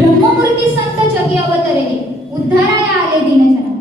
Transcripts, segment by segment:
ब्रह्ममूर्ती संत जगी अवतरले उद्धाराया आले दिनजना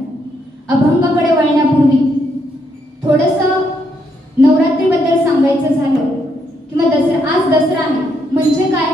अभंगाकडे वळण्यापूर्वी थोडस नवरात्रीबद्दल सांगायचं झालं किंवा दसरा आज दसरा आहे. म्हणजे काय?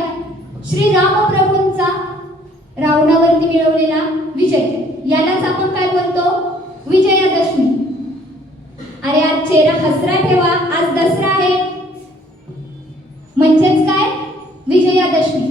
श्री रामप्रभूंचा रावणावरती मिळवलेला विजय. यालाच आपण काय बोलतो? विजयादशमी. अरे आज चेहरा हसरा ठेवा. आज दसरा आहे म्हणजेच काय विजयादशमी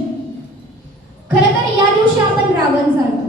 खरं तर या दिवशी आपण रावण जाळतो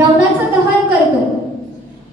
रावणाचं दहन करतो.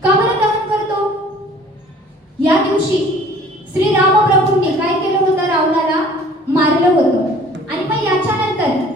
का बरं दहन करतो? या दिवशी श्री रामप्रभूंनी काय केलं होतं? रावणाला मारलं होतं. आणि मग याच्यानंतर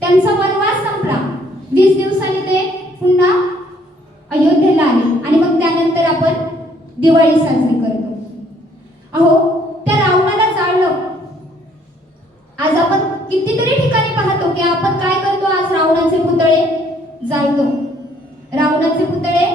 त्यांचा वनवास संपला. वीस दिवसांनी ते पुन्हा अयोध्येला आले. आणि मग त्यानंतर आपण दिवाळी साजरी करतो. अहो त्या रावणाला जाळलं. आज आपण कितीतरी ठिकाणी पाहतो की आपण काय करतो? आज रावणाचे पुतळे जाळतो. रावणाचे पुतळे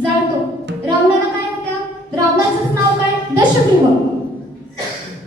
जाळतो. रावणाला काय होत्या रावणाचंच नाव काय? दशग्रीव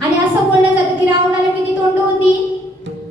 आणि असं बोललं जातं की रावणाला किती तोंड होती?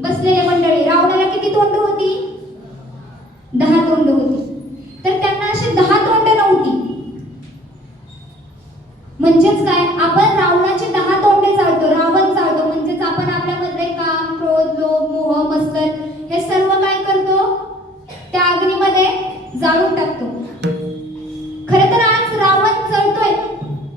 बसलेले मंडळी रावणाला किती तोंड होती? दहा तोंड होती.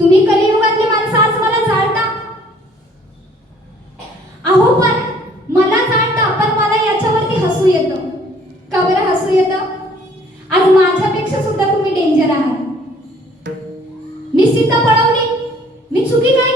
तुम्ही कलियुगातले माणसं आज मला जाळता? अहो पण मला जाळता पण मला याच्यावरती हसू येतं. का बरं हसू येतं? आज माझ्यापेक्षा सुद्धा तुम्ही डेंजर आहात. मी सीता पळवली मी चुकी काय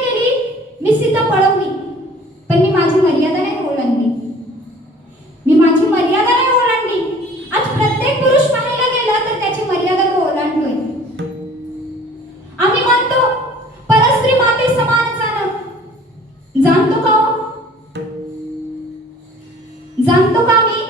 सांगतो का मी?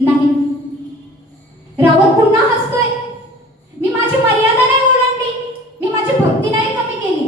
नाही. रावण पुन्हा हसतोय. मी माझी मर्यादा नाही ओलांडली मी माझी भक्ती नाही कमी केली.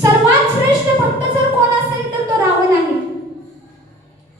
सर्वात श्रेष्ठ भक्त जर कोण असेल तर तो रावण आहे.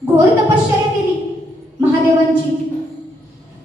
घोर तपश्चर्या केली महादेवांची.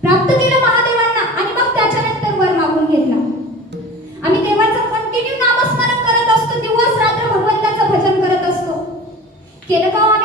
प्राप्त केलं महादेवांना आणि मग त्याच्यानंतर वर मागून घेतला. आम्ही देवाचं कंटिन्यू नामस्मरण करत असतो. दिवस रात्र भगवंताचं भजन करत असतो. केलं का हो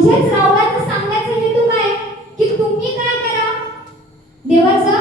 म्हणजेच रावणाचं सांगायचं हेतू काय? की तुम्ही काय करा? देवाचं